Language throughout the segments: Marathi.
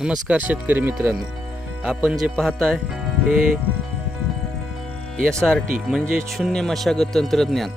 नमस्कार शेतकरी मित्रांनो. आपण जे पाहताय हे एस आर टी म्हणजे शून्य मशागत तंत्रज्ञान.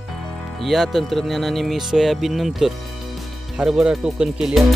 या तंत्रज्ञानाने मी सोयाबीन नंतर हरभरा टोकन केली आहे.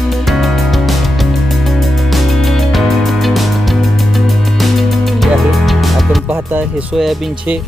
आहे. आपण पाहताय हे सोयाबीनचे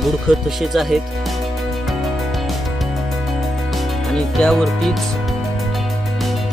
बुडख तसेच आहेत. आणि त्यावरतीच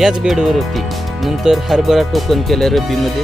त्याच बेडवरती नंतर हरभरा टोकन केलं रब्बीमध्ये.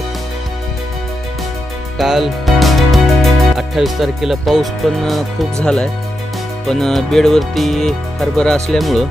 काल अठ्ठावीस तारखेला पाऊस पण खूप झाला आहे पण बेडवरती हरभरा असल्यामुळं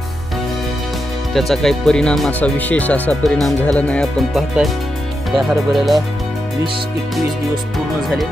त्याचा काही परिणाम असा विशेष असा परिणाम झाला नाही आपण पाहताय. त्या हरभऱ्याला वीस एकवीस दिवस पूर्ण झाले.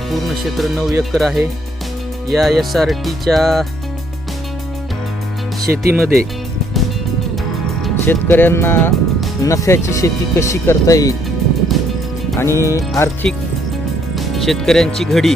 पूर्ण क्षेत्र नऊ एकर आहे. या एस आर टीच्या शेतीमध्ये शेतकऱ्यांना नफ्याची शेती कशी करता येईल आणि आर्थिक शेतकऱ्यांची घडी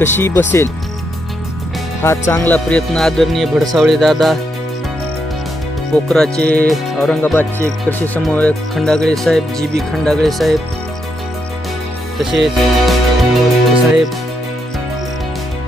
कशी बसेल हा चांगला प्रयत्न आदरणीय भडसावळे दादा पोखराचे औरंगाबादचे कृषी समन्वयक खंडागळे साहेब जी बी खंडागळे साहेब तसेच साहेब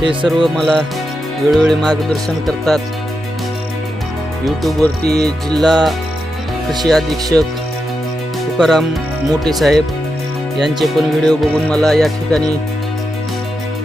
हे सर्व मला वेळोवेळी मार्गदर्शन करतात. यूट्यूबवरती जिल्हा कृषी अधीक्षक तुकाराम मोठे साहेब यांचे पण व्हिडिओ बघून मला या ठिकाणी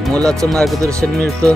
मोलाचं मार्गदर्शन मिळतं.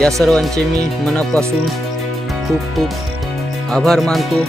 या सर्वांचे मी मनापासून खूप खूप आभार मानतो.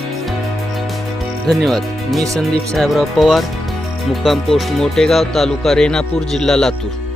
धन्यवाद. मी संदीप साहेबराव पवार मुक्काम पोस्ट मोठेगाव तालुका रेणापूर जिल्हा लातूर.